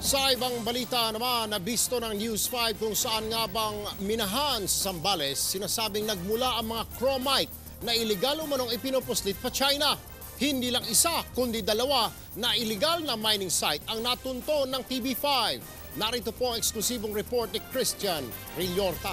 Sa ibang balita naman, nabisto ng News 5 kung saan nga bang minahan sa Zambales, sinasabing nagmula ang mga chromite na iligal umanong ipinupuslit pa China. Hindi lang isa, kundi dalawa na illegal na mining site ang natunto ng TV5. Narito po ang eksklusibong report ni Christian Rilorta.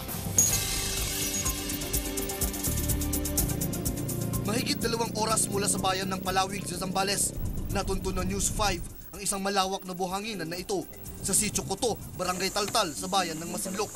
Mahigit dalawang oras mula sa bayan ng Palawig sa Zambales, natunto ng News 5 ang isang malawak na buhanginan na ito sa Sitio Koto, Barangay Taltal sa bayan ng Masinlok.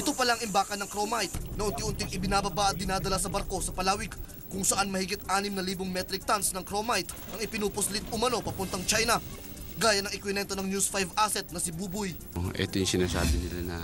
Ito palang imbakan ng chromite na unti-unting ibinababa at dinadala sa barko sa Palawig kung saan mahigit 6,000 metric tons ng chromite ang ipinupuslit umano papuntang China. Gaya ng ikwinento ng News 5 asset na si Buboy. Ito yung sinasabi nila na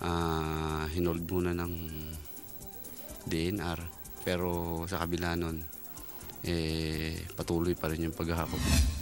ah, hinold muna ng DNR. Pero sa kabila nun, eh, patuloy pa rin yung paghahakot.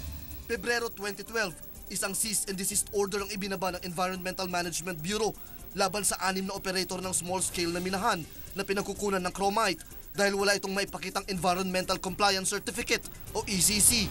Pebrero 2012, isang cease and desist order ang ibinaba ng Environmental Management Bureau laban sa anim na operator ng small-scale na minahan na pinagkukunan ng chromite dahil wala itong maipakitang Environmental Compliance Certificate o ECC.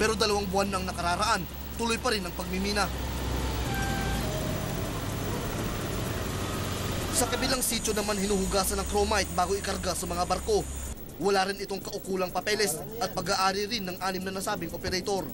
Pero dalawang buwan nang nakararaan, tuloy pa rin ang pagmimina. Sa kabilang sityo naman hinuhugasan ng chromite bago ikarga sa mga barko. Wala rin itong kaukulang papeles at pag-aari rin ng anim na nasabing operator.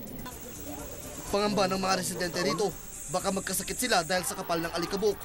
Pangamba ng mga residente rito, baka magkasakit sila dahil sa kapal ng alikabok.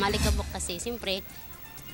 malikabok kasi, siyempre,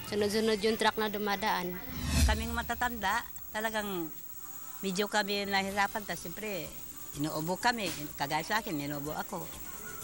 sunod-sunod yung truck na dumadaan. kaming matatanda, talagang medyo kami nahirapan. Tapos siyempre, inuubo kami. Kagaya sa akin, inuubo ako.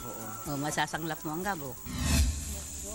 Oo. O, masasanglap mo ang gabo.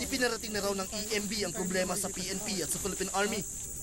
Ipinarating na raw ng EMB ang problema sa PNP at sa Philippine Army.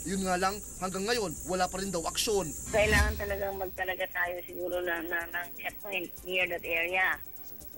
Yun nga lang, hanggang ngayon, wala pa rin daw aksyon. kailangan talagang magtalaga tayo siguro ng, ng, ng checkpoint near that area.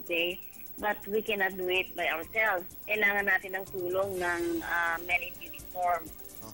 Okay? But we cannot do it by ourselves. Kailangan natin ng tulong ng uh, men in uniform,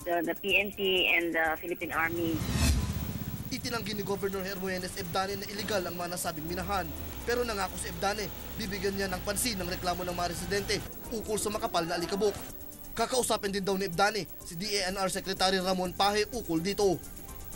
the, the PNP and the Philippine Army. Itinanggi ni Governor Hermogenes Ebdane na iligal ang mga nasabing minahan. Pero nangako si Ebdane, bibigyan niya ng pansin ng reklamo ng mga residente ukol sa makapal na alikabok. Kakausapin din daw ni Ebdane si DANR Secretary Ramon Pahe ukol dito.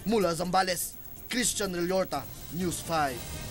Mula Zambales, Christian Reliorta, News 5.